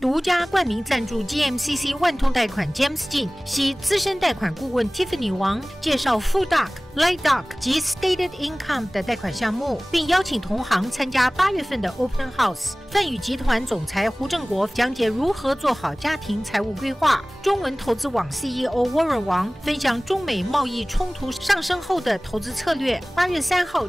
独家冠名赞助 GMCC 万通贷款 James j i n 系资深贷款顾问 Tiffany 王介绍 Full d o c Light d o c 及 Stated Income 的贷款项目，并邀请同行参加八月份的 Open House。泛宇集团总裁胡正国讲解如何做好家庭财务规划。中文投资网 CEO Warren 王分享中美贸易冲突上升后的投资策略。八月三号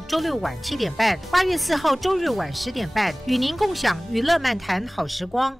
周六晚七点半，八月四号周日晚十点半，与您共享娱乐漫谈好时光。